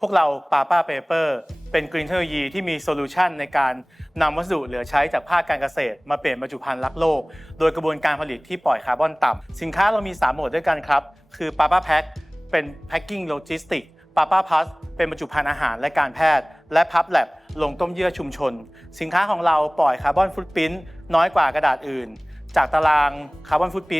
พวกเราปาป้าเปเปอร์เป็นกรีนเทคโนโลยีที่มีโซลูชันในการนำวัสดุเหลือใช้จากภาคการเกษตร มาเปลี่ยนบรรจุภัณฑ์รักโลก โดยกระบวนการผลิตที่ปล่อยคาร์บอนต่ำสินค้าเรามี 3 หมวดด้วยกันครับ คือปาป้าแพ็คเป็นแพ็คกิ้งโลจิสติกปาป้าพัสเป็นบรรจุภัณฑ์อาหารและการแพทย์ และพับแลบลงต้มเยื่อชุมชน สินค้าของเราปล่อยคาร์บอนฟุตปรินน้อยกว่ากระดาษอื่น จากตารางคาร์บอนฟุตปริ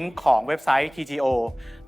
นของเว็บไซต์ TGO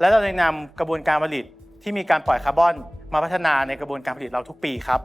และเราได้นำกระบวนการผลิตที่มีการปล่อยคาร์บอน มาพัฒนาในกระบวนการผลิตเราทุกปีครับ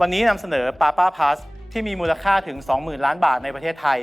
วันนี้นำเสนอปาป้าพัสที่มีมูลค่าถึง 20,000 ล้านบาทในประเทศไทย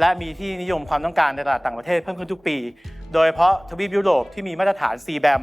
และมีที่นิยมความต้องการในตลาดต่างประเทศเพิ่มขึ้นทุกปี โดยเฉพาะทวีปยุโรปที่มีมาตรฐาน CBAM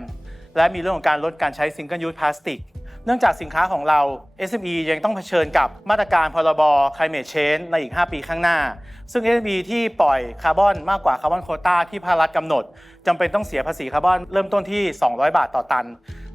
และมีเรื่องของการลดการใช้ซิงเกิลยู e พลาสติก เนื่องจากสินค้าของเรา SME ยังต้องเผชิญกับมาตรการพรบ Climate Change ในอีก 5 ปีข้างหน้า ซึ่ง SME ที่ปล่อยคาร์บอนมากกว่าคาร์บอนโควตาที่ภาครัฐกำหนดจำเป็นต้องเสียภาษีคาร์บอนเริ่มต้นที่ 200 บาทต่อตัน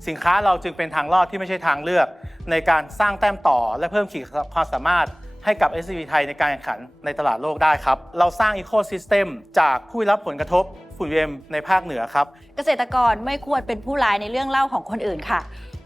สินค้าเราจึงเป็นทางรอดที่ไม่ใช่ทางเลือก ในการสร้างแต้มต่อ และเพิ่มขีดความสามารถให้กับ SME ไทยในการแข่งขันในตลาดโลกได้ครับ เราสร้างอีโคซิสเต็มจากผู้รับผลกระทบฝุ่น PM ในภาคเหนือครับ เกษตรกรไม่ควรเป็นผู้ร้ายในเรื่องเล่าของคนอื่นค่ะ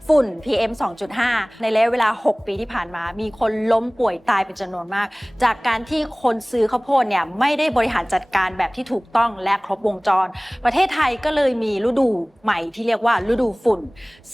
ฝุ่น PM 2.5 ในระยะเวลา 6 ปีที่ผ่านมา มีคนล้มป่วยตายเป็นจำนวนมาก จากการที่คนซื้อข้าวโพดเนี่ยไม่ได้บริหารจัดการแบบที่ถูกต้องและครบวงจร ประเทศไทยก็เลยมีฤดูใหม่ที่เรียกว่าฤดูฝุ่น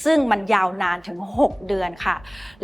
ซึ่งมันยาวนานถึง 6 เดือนค่ะ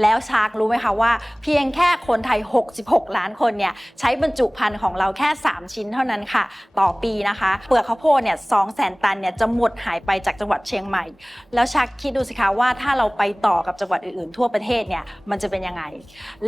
แล้วชาร์กรู้ไหมคะว่า เพียงแค่คนไทย 66 ล้านคนเนี่ยใช้บรรจุภัณฑ์ของเราแค่ 3 ชิ้นเท่านั้นค่ะ ต่อปีนะคะ เปลือกข้าวโพดเนี่ย2แสนตันเนี่ยจะหมดหายไปจากจังหวัดเชียงใหม่ แล้วชักคิดดูสิคะว่าถ้าเราไปต่อกับจังหวัดอื่นๆ ทั่วประเทศเนี่ยมันจะเป็นยังไง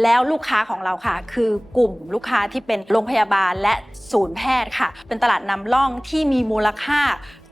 แล้วลูกค้าของเราค่ะ คือกลุ่มลูกค้าที่เป็นโรงพยาบาลและศูนย์แพทย์ค่ะ เป็นตลาดนำร่องที่มีมูลค่า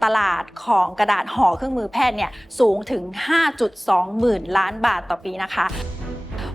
ตลาดของกระดาษห่อเครื่องมือแพทย์เนี่ยสูงถึง 5.2 หมื่นล้านบาทต่อปีนะคะ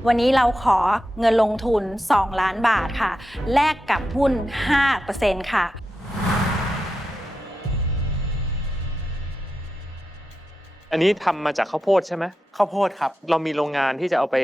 วันนี้เราขอเงินลงทุน 2 ล้านบาทค่ะ แลกกับหุ้น 5%ค่ะ อันนี้ทำมาจากข้าวโพดใช่ไหมข้าวโพดครับ เรามีโรงงานที่จะเอาไป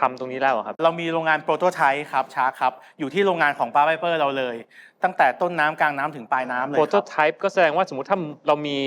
ทำตรงนี้แล้วเหรอครับ เรามีโรงงานโปรโตไทป์ครับชาร์คครับ อยู่ที่โรงงานของป้าไ i เปอร์เราเลย ตั้งแต่ต้นน้ำกลางน้ำถึงปลายน้ำเลยโปครโตรับไทป์ก็แสดงว่าสมมติถ้าเรามี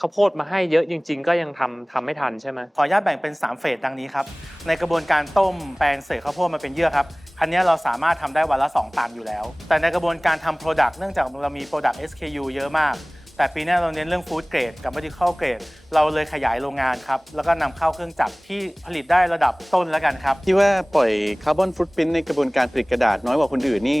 ข้าวโพดมาให้เยอะจริง ๆ ก็ยังทำทำไม่ทันใช่ไหมขออนุญาตแบ่งเป็น 3 เฟสดังนี้ครับ ในกระบวนการต้มแปลงเศษข้าวโพดมาเป็นเยื่อครับอันนี้เราสามารถทำได้วันละ 2 ตันอยู่แล้ว แต่ในกระบวนการทำ Product เนื่องจากเรามี Product SKU เยอะมาก แต่ปีหนี้เราเน้นเรื่อง Food Grade กับ Medical Grade เราเลยขยายโรงงานครับ แล้วก็นำเข้าเครื่องจักรที่ผลิตได้ระดับต้นแล้วกันครับ ที่ว่าปล่อยคาร์บอนฟุตปรินต์ในกระบวนการผลิตกระดาษน้อยกว่าคนอื่นนี่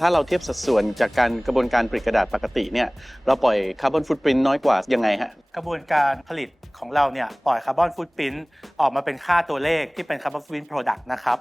ถ้าเราเทียบสัดส่วนจากการกระบวนการผลิตกระดาษปกติเนี่ยเราปล่อยคาร์บอนฟุตปรินต์น้อยกว่ายังไงฮะ กระบวนการผลิตของเราเนี่ยปล่อยคาร์บอนฟุตปรินต์ออกมาเป็นค่าตัวเลขที่เป็นคาร์บอนฟุตปรินต์โปรดักต์นะครับ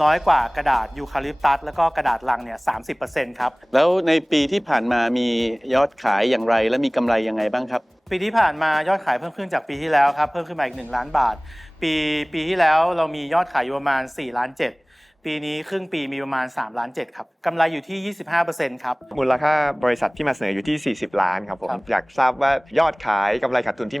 น้อยกว่ากระดาษยูคาลิปตัสแล้วก็กระดาษลังเนี่ย30%ครับ แล้วในปีที่ผ่านมามียอดขายอย่างไร และมีกำไรยังไงบ้างครับ ปีที่ผ่านมายอดขายเพิ่มขึ้นจากปีที่แล้วครับ เพิ่มขึ้นมาอีก 1 ล้านบาท ปีปีที่แล้วเรามียอดขายอยู่ประมาณ4ล้าน7 ปีนี้ครึ่งปีมีประมาณ3ล้าน7ครับกำไรอยู่ที่ 25%ครับ มูลค่าบริษัทที่มาเสนออยู่ที่ 40 ล้านครับผมครับ อยากทราบว่ายอดขายกำไรขาดทุนที่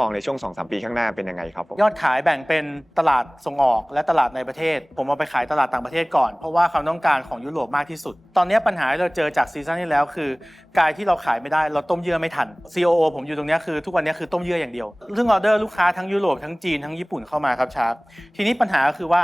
มองในช่วง 2-3 ปีข้างหน้าเป็นยังไงครับผม ยอดขายแบ่งเป็นตลาดส่งออกและตลาดในประเทศ ผมเอาไปขายตลาดต่างประเทศก่อน เพราะว่าความต้องการของยุโรปมากที่สุด ตอนนี้ปัญหาที่เราเจอจากซีซั่นที่แล้วคือกายที่เราขายไม่ได้เราต้มเยื่อไม่ทัน COO ผมอยู่ตรงเนี้ยคือทุกวันนี้คือต้มเยื่ออย่างเดียวเรื่องออเดอร์ลูกค้าทั้งยุโรปทั้งจีนทั้งญี่ปุ่นเข้ามาครับชาร์ปทีนี้ปัญหาก็คือว่า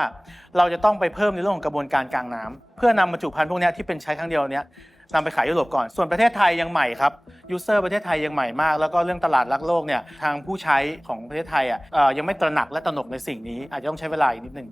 เราจะต้องไปเพิ่มในเรื่องของกระบวนการกลางน้ำเพื่อนำบรรจุภัณฑ์พวกเนี้ยที่เป็นใช้ครั้งเดียวเนี้ยนำไปขายยุโรปก่อน ส่วนประเทศไทยยังใหม่ครับ ยูเซอร์ประเทศไทยยังใหม่มาก แล้วก็เรื่องตลาดรักโลกเนี่ย ทางผู้ใช้ของประเทศไทยอะเอ่อยังไม่ตระหนักและตระหนกในสิ่งนี้ อาจจะต้องใช้เวลาอีกนิดนึง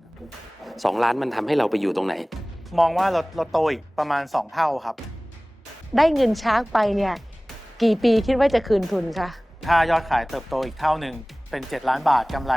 สองล้านมันทำให้เราไปอยู่ตรงไหน มองว่าเราเราโตอีกประมาณ 2 เท่าครับ ได้เงินชาร์กไปเนี่ย กี่ปีคิดว่าจะคืนทุนคะถ้ายอดขายเติบโตอีกเท่าหนึ่งเป็น 7 ล้านบาทกำไร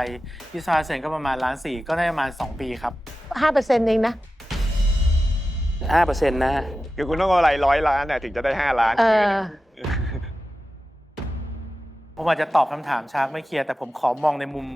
ที่ซาเซนก็ประมาณล้านสี่ก็ได้ประมาณ 2 ปีครับ5%เองนะ 5%นะฮะคือคุณต้องเอาอะไรร้อยล้านน่ะถึงจะได้5ล้านเอคืนอน่ะผมอาจจะตอบคำถามชาร์กไม่เคลียร์แต่ผมขอมองในมุม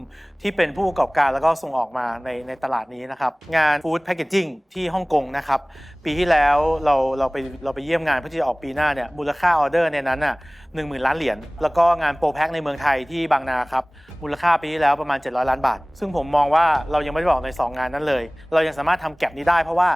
ที่เป็นผู้ประกอบการแล้วก็ส่งออกมาในในตลาดนี้นะครับ งานฟู้ดแพ c เกจจิ้งที่ฮ่องกงนะครับ ปีที่แล้วเราเราไปเราไปเยี่ยมงานเพื่อที่จะออกปีหน้าเนี่ยมูลค่าออเดอร์ในนั้นน่ะหนึ่งหมื่นล้านเหรียญแล้วก็งานโปรแพ็คในเมืองไทยที่บางนาครับ มูลค่าปีที่แล้วประมาณ 700 ล้านบาท ซึ่งผมมองว่าเรายังไม่ได้บอกใน 2 งานนั้นเลย เรายังสามารถทำแก็บนี้ได้เพราะว่า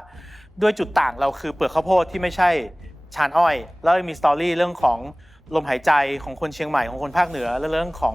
ด้วยจุดต่างเราคือเปลือกข้าวโพดที่ไม่ใช่ชานอ้อย แล้วมีสตอรี่เรื่องของลมหายใจของคนเชียงใหม่ของคนภาคเหนือ และเรื่องของ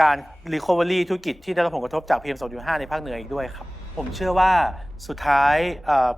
การ recovery ธุรกิจที่ได้รับผลกระทบจาก PM 2.5 ในภาคเหนืออีกด้วยครับ ผมเชื่อว่าสุดท้าย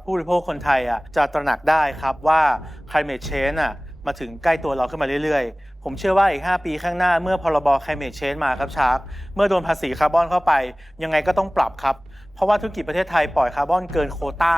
ผู้บริโภคคนไทยจะตระหนักได้ครับว่า climate change มาถึงใกล้ตัวเราขึ้นมาเรื่อยๆ ผมเชื่อว่าอีก 5 ปีข้างหน้าเมื่อพรบ climate change มาครับชาร์ปเมื่อโดนภาษีคาร์บอนเข้าไป ยังไงก็ต้องปรับครับ เพราะว่าธุรกิจประเทศไทยปล่อยคาร์บอนเกินโคต้า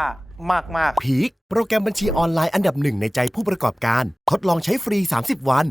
มากๆ พีคโปรแกรมบัญชีออนไลน์อันดับหนึ่งในใจผู้ประกอบการ ทดลองใช้ฟรี 30 วัน